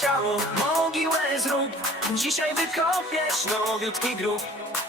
ciało, mogiłę zrób. Dzisiaj wykopiesz nowiutki grób.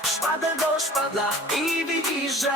Szpadel do szpadla i widzisz, że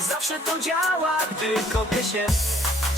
Zawsze to działa, gdy kopie się.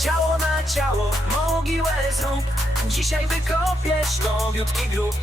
Ciało na ciało, mogiłę zrób. Dzisiaj wykopiesz nowiutki grób.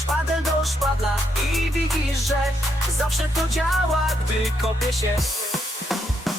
Szpadel do szpadla i widzisz, że Zawsze to działa, gdy kopie się.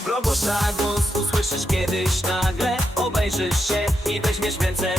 Proboszcza głos usłyszysz kiedyś nagle. Obejrzysz się i weźmiesz w ręce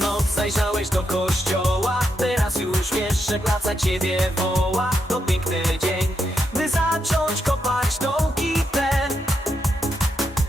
noc zajrzałeś do kościoła Teraz już wiesz, że klaca ciebie woła. To piękny dzień, by zacząć kopać dołki te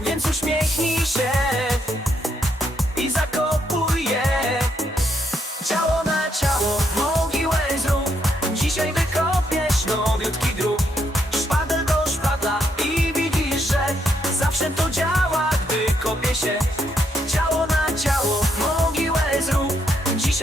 Więc uśmiechnij się i zakopuj je. Ciało na ciało, mogiłę zrób. Dzisiaj wykopiesz nowiutki grób Szpadel do szpadla i widzisz, że Zawsze to działa, gdy kopie się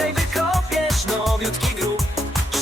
Dzisiaj wykopiesz nowiutki grób.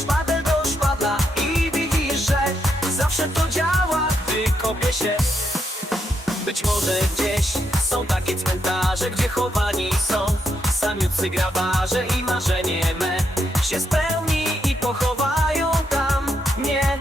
Szpadel do szpadla i widzisz, że Zawsze to działa, gdy kopie się. Być może gdzieś są takie cmentarze, gdzie chowani są. Samiutcy grabarze i marzenie me się spełni i pochowają tam. Mnie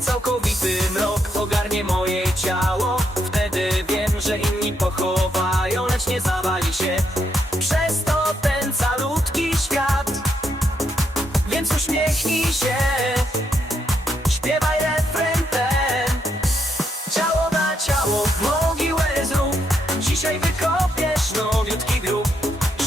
Całkowity mrok ogarnie moje ciało. Wtedy wiem, że inni pochowają, lecz nie zawali się uśmiechnij się Śpiewaj refren ten. Ciało na ciało, mogiłę zrób. Dzisiaj wykopiesz nowiutki grób.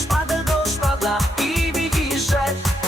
Szpadel do szpadla i widzisz, że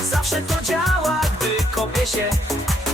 Zawsze to działa, gdy kopie się.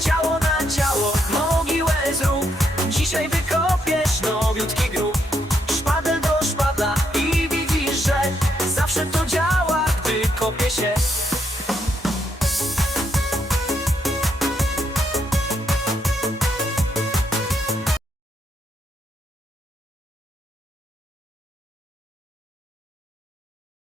Ciało na ciało, mogiłę zrób. Dzisiaj wykopiesz nowiutki grób. Szpadel do szpadla i widzisz, że Zawsze to działa, gdy kopie się